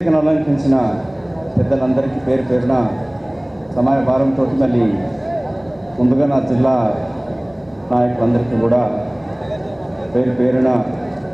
అలంకరించిన పెద్దలందరికీ పేరు పేరున సమయ భారంతో మళ్ళీ ముందుగా నా జిల్లా నాయకులందరికీ కూడా పేరు పేరున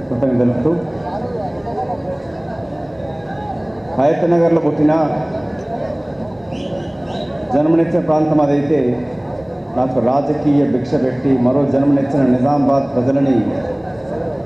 కృతజ్ఞత తెలుపుతూ హయత్ నగర్లో పుట్టిన జన్మనిచ్చిన ప్రాంతం అదైతే నాకు రాజకీయ భిక్ష పెట్టి మరో జన్మనిచ్చిన నిజామాబాద్ ప్రజలని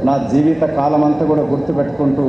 నా జీవిత కాలమంతా కూడా గుర్తుపెట్టుకుంటూ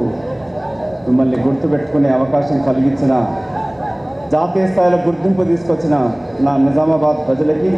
మిమ్మల్ని గుర్తుపెట్టుకునే అవకాశం కలిగించిన జాతీయ స్థాయిలో గుర్తింపు తీసుకొచ్చిన నా నిజామాబాద్ ప్రజలకి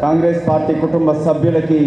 కాంగ్రెస్ పార్టీ కుటుంబ సభ్యులకి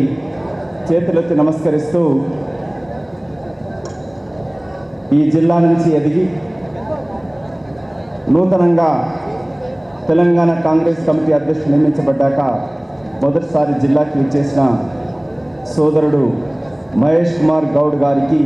చేతులెత్తి నమస్కరిస్తూ ఈ జిల్లా నుంచి ఎదిగి నూతనంగా తెలంగాణ కాంగ్రెస్ కమిటీ అధ్యక్షుడు నియమించబడ్డాక మొదటిసారి జిల్లాకి ఇచ్చేసిన సోదరుడు మహేష్ కుమార్ గౌడ్ గారికి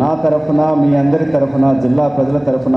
నా తరఫున మీ అందరి తరఫున జిల్లా ప్రజల తరఫున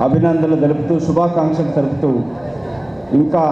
అభినందనలు తెలుపుతూ శుభాకాంక్షలు తెలుపుతూ ఇంకా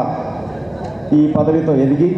ఈ పదవితో ఎదిగి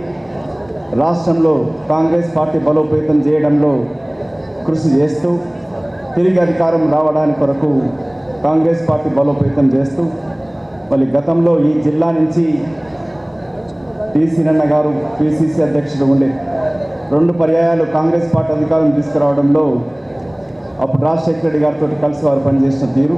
రాష్ట్రంలో కాంగ్రెస్ పార్టీ బలోపేతం చేయడంలో కృషి చేస్తూ తిరిగి అధికారం రావడానికి కొరకు కాంగ్రెస్ పార్టీ బలోపేతం చేస్తూ మళ్ళీ గతంలో ఈ జిల్లా నుంచి టీసీనన్న గారు పిసిసి అధ్యక్షుడు ఉండే రెండు పర్యాయాలు కాంగ్రెస్ పార్టీ అధికారం తీసుకురావడంలో అప్పుడు రాజశేఖర రెడ్డి గారితో కలిసి వారు పనిచేసిన తీరు.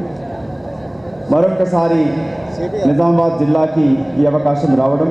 మరొక్కసారి నిజామాబాద్ జిల్లాకి ఈ అవకాశం రావడం.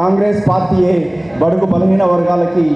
కాంగ్రెస్ పార్టీయే బడుగు బలహీన వర్గాలకి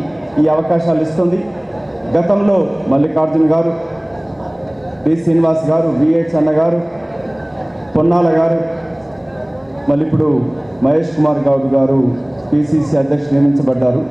ఈ అవకాశాలు ఇస్తుంది. గతంలో మల్లికార్జున గారు డి శ్రీనివాస్ గారు విహెచ్ అన్న గారు పొన్నాల గారు మళ్ళీ ఇప్పుడు మహేష్ కుమార్ గౌడ్ గారు పిసిసి అధ్యక్షుడు నియమించబడ్డారు.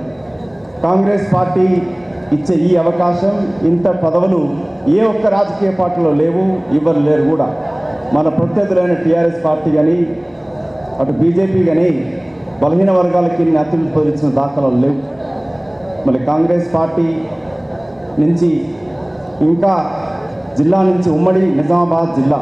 కాంగ్రెస్ పార్టీ ఇచ్చే ఈ అవకాశం ఇంత పదవులు ఏ ఒక్క రాజకీయ పార్టీలో లేవు ఇవ్వరు లేరు కూడా. మన ప్రత్యర్థులైన టీఆర్ఎస్ పార్టీ కానీ అటు బీజేపీ కానీ బలహీన వర్గాలకి ఇన్ని పొందించిన దాఖలాలు లేవు. మళ్ళీ కాంగ్రెస్ పార్టీ నుంచి ఇంకా జిల్లా నుంచి ఉమ్మడి నిజామాబాద్ జిల్లా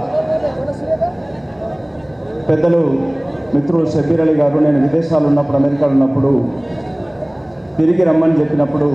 పెద్దలు మిత్రులు షబీర్ అలీ గారు నేను విదేశాలు ఉన్నప్పుడు అమెరికాలో ఉన్నప్పుడు తిరిగి రమ్మని చెప్పినప్పుడు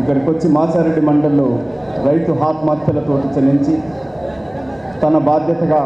ఇక్కడికి వచ్చి మాసారెడ్డి మండల్లో రైతు ఆత్మహత్యలతో చెల్లించి తన బాధ్యతగా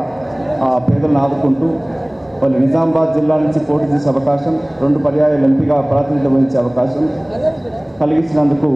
ఆ పేదలను ఆదుకుంటూ వాళ్ళు నిజామాబాద్ జిల్లా నుంచి పోటీ చేసే అవకాశం రెండు పర్యాయాలు ఎంపీగా ప్రాతినిధ్యం వహించే అవకాశం కలిగించినందుకు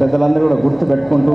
పెద్దలందరూ కూడా గుర్తు పెట్టుకుంటూ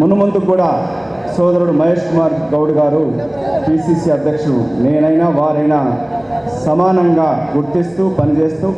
మునుముందు కూడా సోదరుడు మహేష్ కుమార్ గౌడ్ గారు పిసిసి అధ్యక్షుడు. నేనైనా వారైనా సమానంగా గుర్తిస్తూ పనిచేస్తూ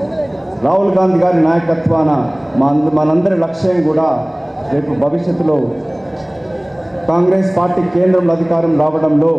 రాహుల్ గాంధీ గారి నాయకత్వాన మా అంద- మనందరి లక్ష్యం కూడా రేపు భవిష్యత్తులో కాంగ్రెస్ పార్టీ కేంద్రంలో అధికారం రావడంలో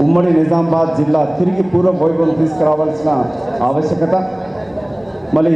ఉమ్మడి నిజామాబాద్ జిల్లా తిరిగి పూర్వ వైభవం తీసుకురావాల్సిన ఆవశ్యకత. మళ్ళీ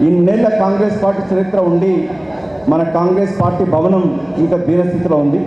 ఇన్నేళ్ళ కాంగ్రెస్ పార్టీ చరిత్ర ఉండి మన కాంగ్రెస్ పార్టీ భవనం ఇంకా దీనస్థితిలో ఉంది.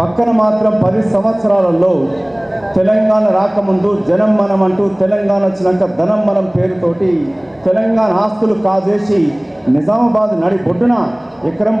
పక్కన మాత్రం పది సంవత్సరాలలో తెలంగాణ రాకముందు జనం మనం అంటూ తెలంగాణ వచ్చినాక ధనం మనం పేరుతోటి తెలంగాణ ఆస్తులు కాజేసి నిజామాబాద్ నడి బొడ్డున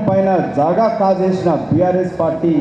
పైన జాగా కాజేసిన బీఆర్ఎస్ పార్టీ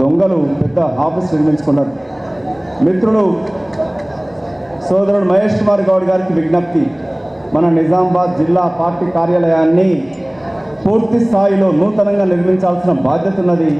దొంగలు పెద్ద ఆఫీస్ నిర్మించుకున్నారు. మిత్రుడు సోదరుడు మహేష్ కుమార్ గౌడ్ గారికి విజ్ఞప్తి మన నిజామాబాద్ జిల్లా పార్టీ కార్యాలయాన్ని పూర్తి స్థాయిలో నూతనంగా నిర్మించాల్సిన బాధ్యత ఉన్నది.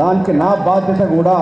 దానికి నా బాధ్యత కూడా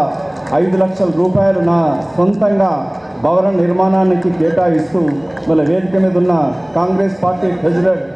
ఐదు లక్షల రూపాయలు నా సొంతంగా భవన నిర్మాణానికి కేటాయిస్తూ మళ్ళీ వేదిక మీద ఉన్న కాంగ్రెస్ పార్టీ ప్రెసిడెంట్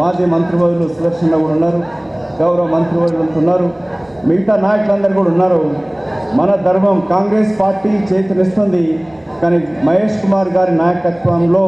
మాజీ మంత్రివర్యులు సుదర్శన్ కూడా ఉన్నారు గౌరవ మంత్రివర్యులు ఉన్నారు మిగతా నాయకులందరూ కూడా ఉన్నారు. మన ధర్మం కాంగ్రెస్ పార్టీ చేతినిస్తుంది కానీ మహేష్ కుమార్ గారి నాయకత్వంలో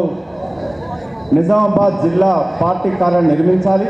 నిజామాబాద్ జిల్లా పార్టీ కార్యాలయం నిర్మించాలి.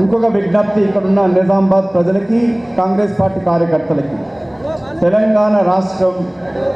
ఇంకొక విజ్ఞప్తి ఇక్కడున్న నిజామాబాద్ ప్రజలకి కాంగ్రెస్ పార్టీ కార్యకర్తలకి. తెలంగాణ రాష్ట్రం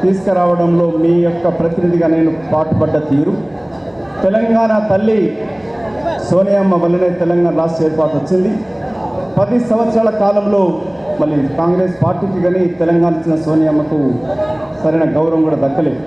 తీసుకురావడంలో మీ యొక్క ప్రతినిధిగా నేను పాటుపడ్డ తీరు. తెలంగాణ తల్లి సోనియామ్మ వల్లనే తెలంగాణ రాష్ట్ర ఏర్పాటు వచ్చింది. పది సంవత్సరాల కాలంలో మళ్ళీ కాంగ్రెస్ పార్టీకి కానీ తెలంగాణ ఇచ్చిన సోనియామ్మకు సరైన గౌరవం కూడా దక్కలేదు.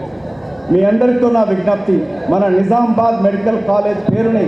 మీ అందరితో నా విజ్ఞప్తి మన నిజామాబాద్ మెడికల్ కాలేజ్ పేరుని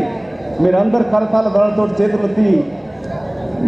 మీరందరు కరతాల ధరలతో చేతులెత్తి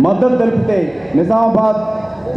మద్దతు తెలిపితే నిజామాబాద్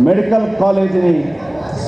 మెడికల్ కాలేజీని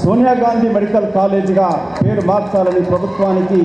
సోనియా గాంధీ మెడికల్ కాలేజీగా పేరు మార్చాలని ప్రభుత్వానికి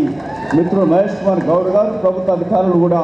మిత్రుడు మహేష్ కుమార్ గౌడ్ గారు ప్రభుత్వ అధికారులు కూడా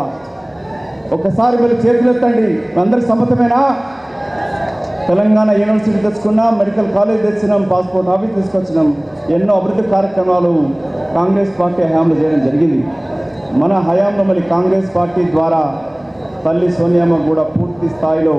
ఒకసారి మీరు చేతులెత్తండి అందరి సమ్మతమేనా? తెలంగాణ యూనివర్సిటీ తెచ్చుకున్నాం మెడికల్ కాలేజ్ తెచ్చినాం పాస్పోర్ట్ ఆఫీస్ తీసుకొచ్చినాం. ఎన్నో అభివృద్ధి కార్యక్రమాలు కాంగ్రెస్ పార్టీ హయాంలో చేయడం జరిగింది. మన హయాంలో మళ్ళీ కాంగ్రెస్ పార్టీ ద్వారా తల్లి సోనియామ్మ కూడా పూర్తి స్థాయిలో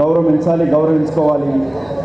గౌరవించాలి గౌరవించుకోవాలి.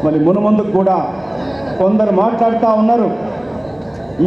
మళ్ళీ మునుముందుకు కూడా కొందరు మాట్లాడుతూ ఉన్నారు.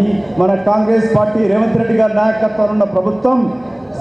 ఈ మన కాంగ్రెస్ పార్టీ రేవంత్ రెడ్డి గారి నాయకత్వం ఉన్న ప్రభుత్వం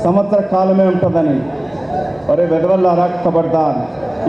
సంవత్సర కాలమే ఉంటుందని. ఒరే వెదవల్లారా కబడ్దార్.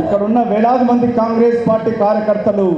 ఇక్కడున్న వేలాది మంది కాంగ్రెస్ పార్టీ కార్యకర్తలు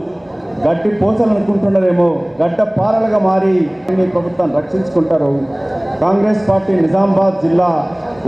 గడ్డి పోసలనుకుంటున్నారేమో గడ్డ పారలుగా మారి మీ ప్రభుత్వాన్ని రక్షించుకుంటారు. కాంగ్రెస్ పార్టీ నిజామాబాద్ జిల్లా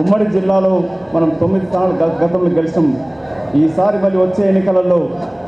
ఉమ్మడి జిల్లాలో మనం తొమ్మిది స్థానాలు గతంలో గెలిచాం. ఈసారి మళ్ళీ వచ్చే ఎన్నికలలో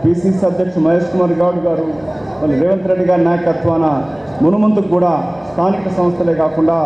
పిసిసి అధ్యక్షుడు మహేష్ కుమార్ గౌడ్ గారు మళ్ళీ రేవంత్ రెడ్డి గారి నాయకత్వాన మునుముందుకు కూడా స్థానిక సంస్థలే కాకుండా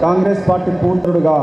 కాంగ్రెస్ పార్టీ పూర్తుడుగా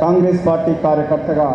కాంగ్రెస్ పార్టీ కార్యకర్తగా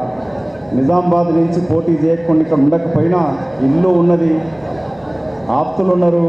నిజామాబాద్ నుంచి పోటీ చేయకుండా ఇక్కడ ఉండకపోయినా ఇల్లు ఉన్నది ఆప్తులు ఉన్నారు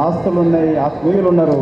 ఆస్తులు ఉన్నాయి ఆత్మీయులు ఉన్నారు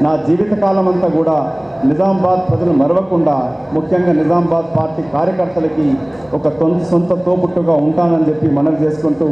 నా జీవితకాలం అంతా కూడా నిజామాబాద్ ప్రజలు మరవకుండా ముఖ్యంగా నిజామాబాద్ పార్టీ కార్యకర్తలకి ఒక తొంత సొంత తోబుట్టుగా ఉంటానని చెప్పి మనవి చేసుకుంటూ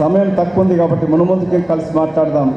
సమయం తక్కువ ఉంది కాబట్టి మునుముందుకే కలిసి మాట్లాడదాం.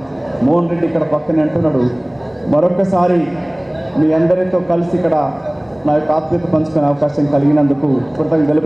మోహన్ రెడ్డి ఇక్కడ పక్కనే అంటున్నాడు. మరొకసారి మీ అందరితో కలిసి ఇక్కడ నా యొక్క ఆత్మీయత పంచుకునే అవకాశం కలిగినందుకు కృతజ్ఞతలు